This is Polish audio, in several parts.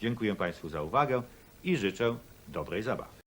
Dziękuję Państwu za uwagę i życzę dobrej zabawy.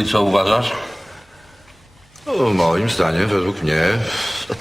I co uważasz? No, moim zdaniem, według mnie,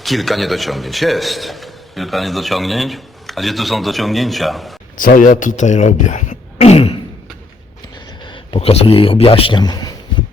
kilka niedociągnięć jest. Kilka niedociągnięć? A gdzie tu są dociągnięcia? Co ja tutaj robię? Pokazuję i objaśniam.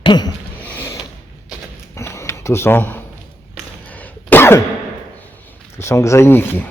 Tu są tu są grzejniki.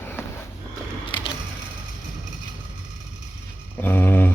Mm.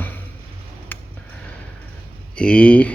I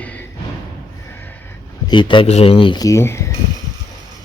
i te grzejniki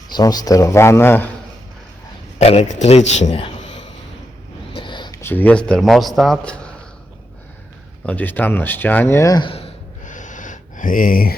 są sterowane elektrycznie. Czyli jest termostat, no gdzieś tam na ścianie i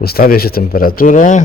ustawia się temperaturę.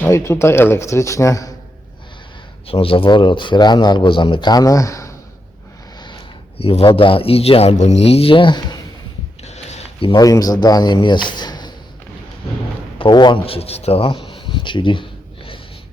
No i tutaj elektrycznie są zawory otwierane albo zamykane i woda idzie albo nie idzie. I moim zadaniem jest połączyć to, czyli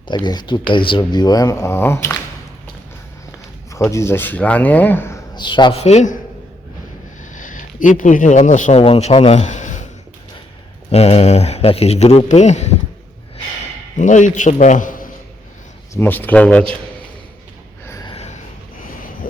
tak jak tutaj zrobiłem, o. Wchodzi zasilanie z szafy i później one są łączone e, w jakieś grupy. No i trzeba zmostkować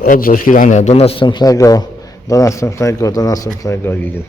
od zasilania do następnego do następnego, do następnego i,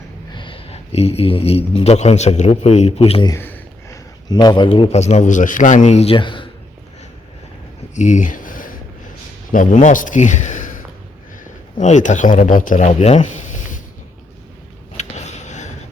i, i, i do końca grupy i później nowa grupa, znowu zasilanie idzie i znowu mostki. No i taką robotę robię.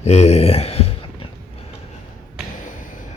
Yy,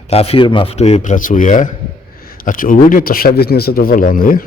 Ta firma, w której pracuję, znaczy ogólnie to szef jest niezadowolony.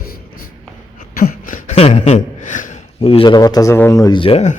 Mówi, że robota za wolno idzie.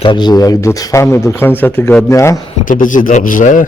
Także jak dotrwamy do końca tygodnia, to będzie dobrze.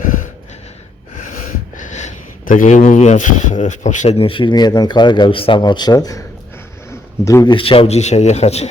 Tak jak mówiłem w, w poprzednim filmie, jeden kolega już sam odszedł. Drugi chciał dzisiaj jechać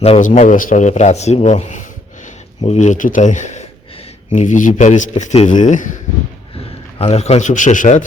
na rozmowę w sprawie pracy, bo mówi, że tutaj nie widzi perspektywy, ale w końcu przyszedł,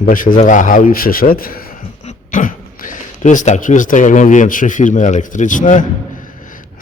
bo się zawahał i przyszedł. Tu jest tak, tu jest tak jak mówiłem, trzy firmy elektryczne.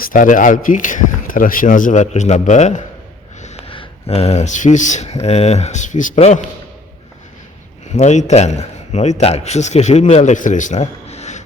Stary Alpik, teraz się nazywa jakoś na B. E, Swiss, e, Swiss Pro. No i ten. No i tak, wszystkie firmy elektryczne,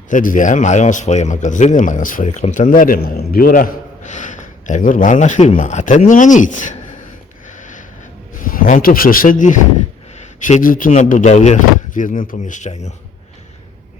te dwie mają swoje magazyny, mają swoje kontenery, mają biura, jak normalna firma, a ten nie ma nic. On tu przyszedł i tu na budowie w jednym pomieszczeniu.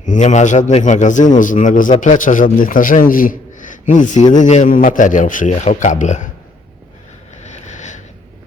Nie ma żadnych magazynów, żadnego zaplecza, żadnych narzędzi, nic, jedynie materiał przyjechał, kable.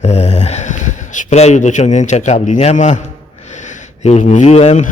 E, szpreju do ciągnięcia kabli nie ma. Już mówiłem.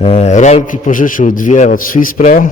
E, rolki pożyczył dwie od Swiss Pro.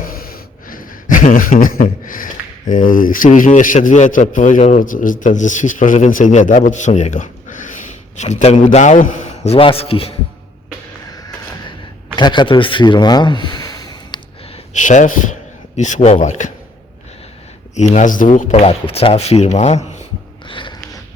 E, Chcieliśmy jeszcze dwie, to powiedział że ten ze Swiss Pro, że więcej nie da, bo to są jego. Czyli tak mu dał z łaski. Taka to jest firma. Szef i Słowak. I nas dwóch Polaków. Cała firma.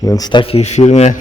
Więc w takiej firmie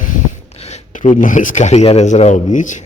trudno jest karierę zrobić.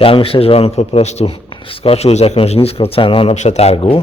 Ja myślę, że on po prostu skoczył z jakąś niską ceną na przetargu,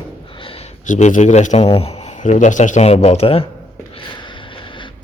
żeby wygrać tą, żeby dostać tą robotę.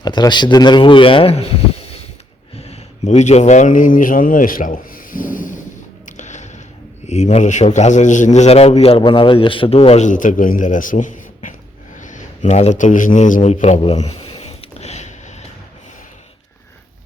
A teraz się denerwuje, bo idzie wolniej niż on myślał. I może się okazać, że nie zarobi, albo nawet jeszcze dołoży do tego interesu. No ale to już nie jest mój problem.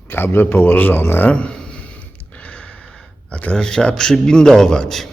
Kable położone. A teraz trzeba przybindować.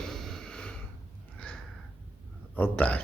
O tak.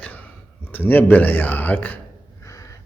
To nie byle jak,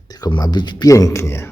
tylko ma być pięknie.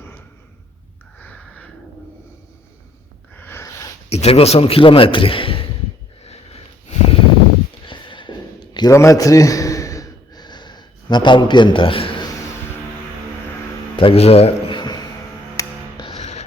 I tego są kilometry. Kilometry na paru piętrach. Także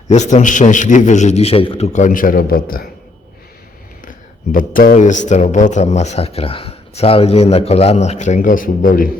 jestem szczęśliwy, że dzisiaj tu kończę robotę. Bo to jest robota masakra. Cały dzień na kolanach, kręgosłup boli.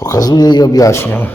Pokazuję i objaśniam.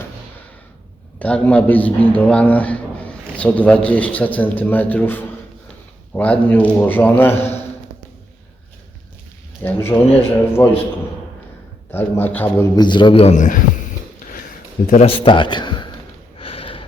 Tak ma być zbindowane co 20 cm. Ładnie ułożone. Jak żołnierze w wojsku. Tak ma kabel być zrobiony. I teraz tak.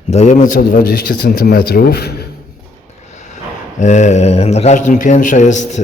Dajemy co 20 cm. E, Na każdym piętrze jest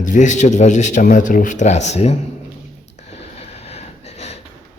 e, 220 metrów trasy.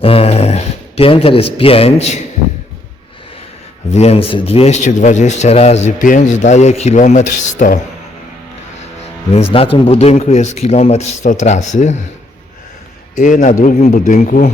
E, Pięter jest 5, więc 220 razy 5 daje kilometr 100. Więc na tym budynku jest kilometr 100 trasy i na drugim budynku,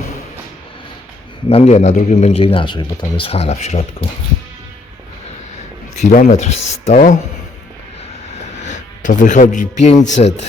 no nie, na drugim będzie inaczej, bo tam jest hala w środku. Kilometr 100 to wychodzi 500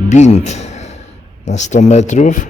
bint na 100 metrów.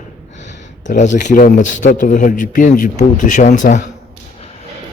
Teraz kilometr 100 to wychodzi 5,5 tysiąca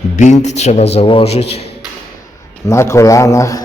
bint trzeba założyć na kolanach.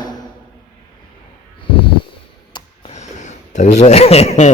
Także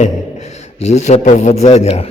życzę powodzenia,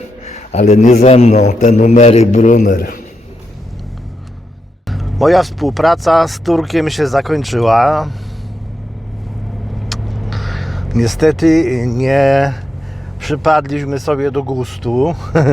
ale nie ze mną te numery Brunner. Moja współpraca z Turkiem się zakończyła. Niestety nie przypadliśmy sobie do gustu.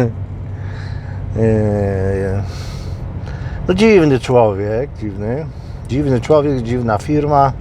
No dziwny człowiek, dziwny. Dziwny człowiek, dziwna firma.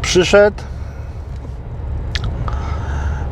Przyszedł.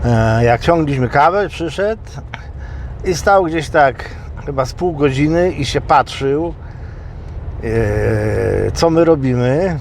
E, Jak ciągliśmy kawę, przyszedł i stał gdzieś tak chyba z pół godziny i się patrzył, e, co my robimy.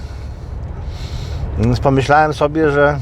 Więc pomyślałem sobie, że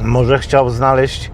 może chciał znaleźć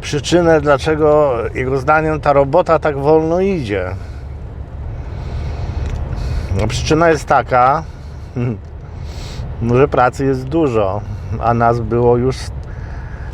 przyczynę, dlaczego jego zdaniem ta robota tak wolno idzie. No, przyczyna jest taka, że pracy jest dużo, a nas było już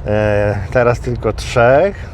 e, teraz tylko trzech.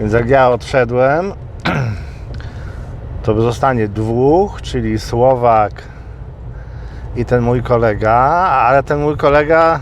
Więc jak ja odszedłem, to zostanie dwóch, czyli Słowak i ten mój kolega, ale ten mój kolega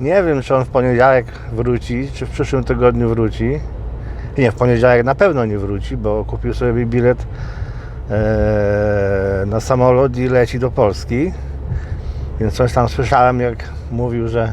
nie wiem, czy on w poniedziałek wróci, czy w przyszłym tygodniu wróci. Nie, w poniedziałek na pewno nie wróci, bo kupił sobie bilet na samolot i leci do Polski. Więc coś tam słyszałem, jak mówił, że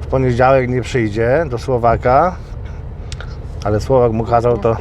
w poniedziałek nie przyjdzie do Słowaka, ale Słowak mu kazał to.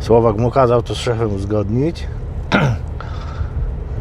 Słowak mu kazał to z szefem uzgodnić.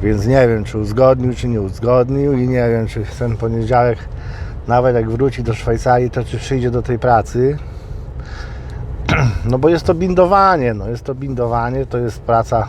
Więc nie wiem, czy uzgodnił, czy nie uzgodnił i nie wiem, czy w ten poniedziałek, nawet jak wróci do Szwajcarii, to czy przyjdzie do tej pracy. No bo jest to bindowanie, no jest to bindowanie, to jest praca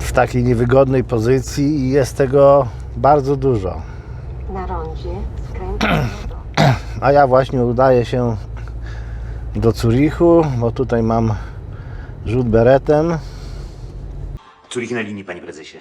w takiej niewygodnej pozycji i jest tego bardzo dużo. Na rondzie. A ja właśnie udaję się do Zurichu, bo tutaj mam rzut beretem. Zurich na linii, panie prezesie.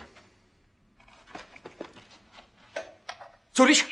Zurich?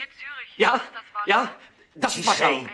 Ja? Ja? Das war Schein.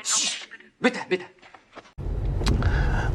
Bitte, bitte.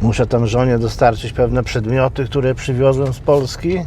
Muszę tam żonie dostarczyć pewne przedmioty, które przywiozłem z Polski.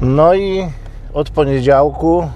No i od poniedziałku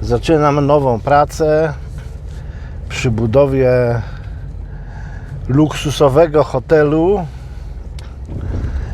zaczynam nową pracę przy budowie luksusowego hotelu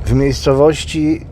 w miejscowości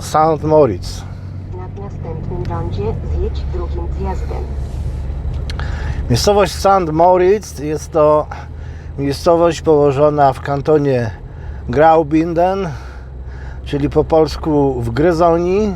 St. Moritz. Na następnym rondzie zjedź drugim zjazdem. Miejscowość St. Moritz jest to miejscowość położona w kantonie Graubünden, czyli po polsku w Gryzonii,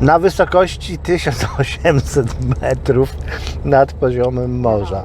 na wysokości 1800 metrów nad poziomem morza.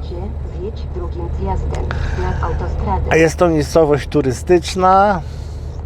A jest to miejscowość turystyczna,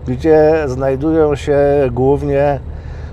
gdzie znajdują się głównie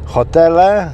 hotele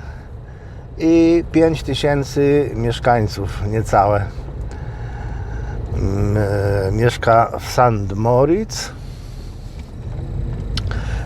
i 5000 mieszkańców, niecałe. E, Mieszka w St. Moritz.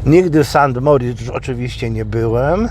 Nigdy w St. Moritz oczywiście nie byłem.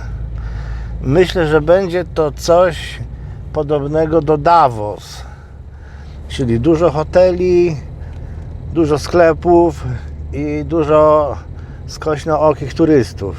Myślę, że będzie to coś podobnego do Davos. Czyli dużo hoteli, dużo sklepów i dużo skośnookich turystów.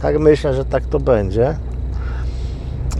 Tak myślę, że tak to będzie.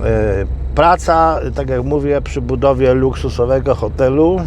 E, Praca, tak jak mówię, przy budowie luksusowego hotelu.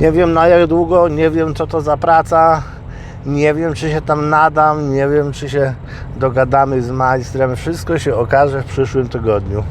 Nie wiem na jak długo, nie wiem co to za praca. Nie wiem, czy się tam nadam, nie wiem, czy się dogadamy z majstrem. Wszystko się okaże w przyszłym tygodniu.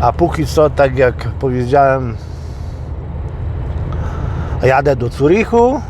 A póki co, tak jak powiedziałem, jadę do Zurichu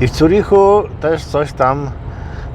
i w Zurichu też coś tam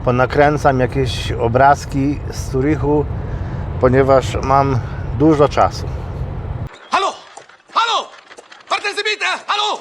ponakręcam, jakieś obrazki z Zurichu, ponieważ mam dużo czasu. Hallo! Hallo! Warten Sie bitte! Hallo!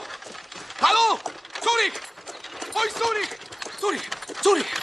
Hallo! Zurich! Wo ist Zurich? Zurich! Zurich!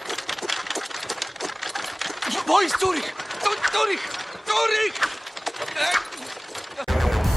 Wo ist Zurich? Zu- Zurich! Zurich!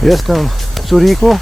Jestem w Zurichu,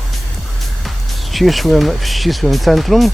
w ścisłym, w ścisłym centrum.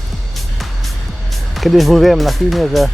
Kiedyś mówiłem na filmie, że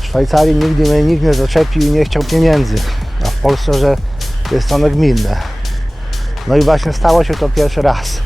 w Szwajcarii nigdy mnie nikt nie zaczepił i nie chciał pieniędzy, a w Polsce, że jest to nagminne. No i właśnie stało się to pierwszy raz.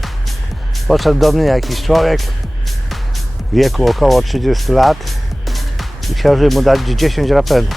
Podszedł do mnie jakiś człowiek w wieku około 30 lat i chciał, żeby mu dać 10 rapenów.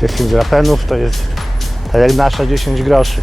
10 rapenów to jest tak jak nasze 10 groszy.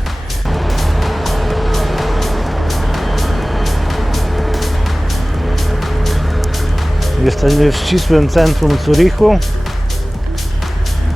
Jesteśmy w ścisłym centrum Zurichu,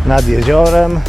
nad jeziorem.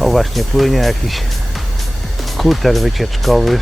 O właśnie płynie jakiś kuter wycieczkowy.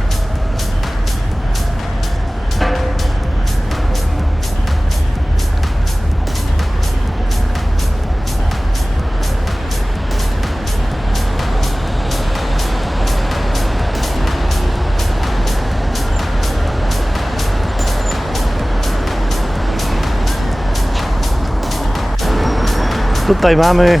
Tutaj mamy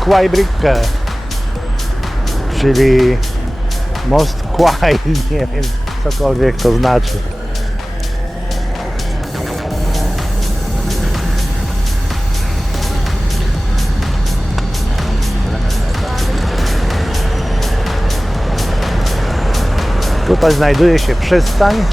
Kwajbrickę, czyli most Kwaj, nie wiem cokolwiek to znaczy. Tutaj znajduje się przystań,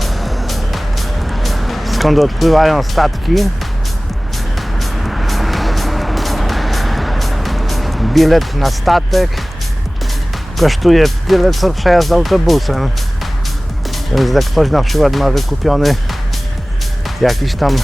skąd odpływają statki. Bilet na statek kosztuje tyle co przejazd autobusem. Więc jak ktoś na przykład ma wykupiony jakiś tam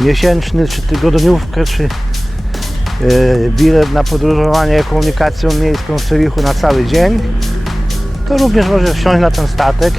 miesięczny, czy tygodniówkę, czy yy, bilet na podróżowanie komunikacją miejską z Syrichu na cały dzień, to również może wsiąść na ten statek,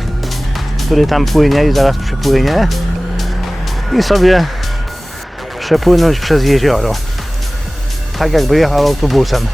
który tam płynie i zaraz przypłynie i sobie przepłynąć przez jezioro tak jakby jechał autobusem.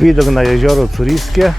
Widok na jezioro Curiskie.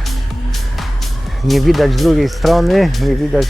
Nie widać drugiej strony, nie widać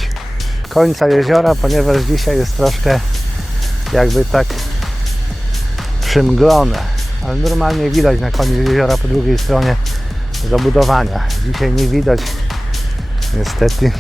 końca jeziora, ponieważ dzisiaj jest troszkę jakby tak przymglone. Ale normalnie widać na koniec jeziora po drugiej stronie zabudowania. Dzisiaj nie widać niestety.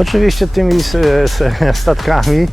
Oczywiście tymi statkami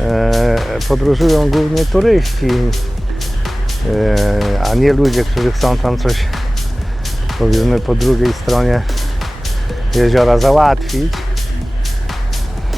e, podróżują głównie turyści, e, a nie ludzie, którzy chcą tam coś powiedzmy po drugiej stronie jeziora załatwić.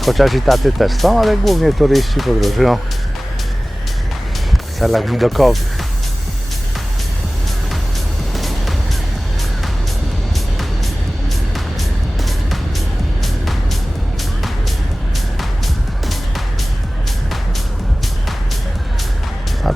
Chociaż i taty też są, ale głównie turyści podróżują w celach widokowych.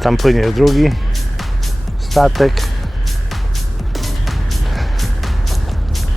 Tam płynie drugi statek.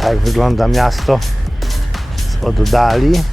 Tak wygląda miasto z oddali.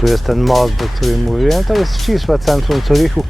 Tu jest ten most, o którym mówiłem. To jest ścisłe centrum Zurichu.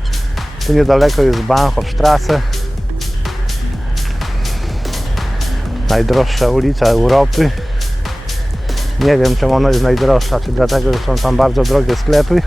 Tu niedaleko jest Bahnhofstrasse. Najdroższa ulica Europy. Nie wiem czemu ona jest najdroższa, czy dlatego, że są tam bardzo drogie sklepy,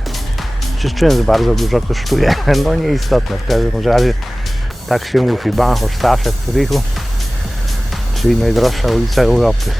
czy czymś bardzo dużo kosztuje. No nieistotne, w każdym razie tak się mówi. Bahnhofstrasse w Zurichu, czyli najdroższa ulica Europy.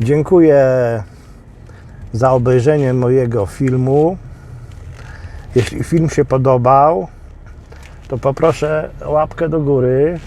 Dziękuję za obejrzenie mojego filmu. Jeśli film się podobał, to poproszę łapkę do góry,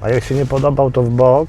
a jak się nie podobał, to w bok.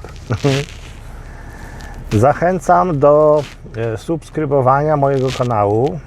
Zachęcam do e, subskrybowania mojego kanału.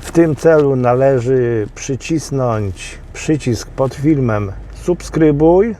W tym celu należy przycisnąć przycisk pod filmem subskrybuj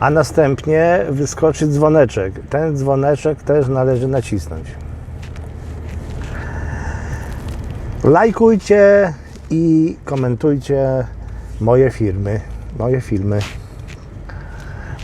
a następnie wyskoczy dzwoneczek. Ten dzwoneczek też należy nacisnąć. Lajkujcie i komentujcie moje filmy. Moje filmy.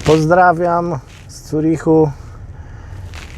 Pozdrawiam z Zurichu.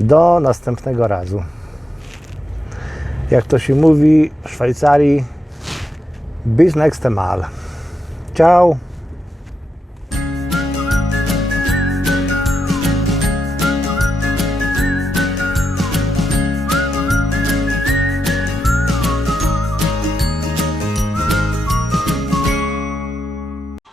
Do następnego razu. Jak to się mówi w Szwajcarii, bis nächste Mal. Ciao.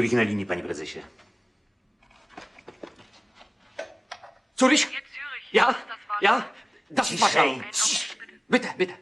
Zurich na linii, panie prezesie. Zurich? Ja? Ja? Das war Bitte, bitte.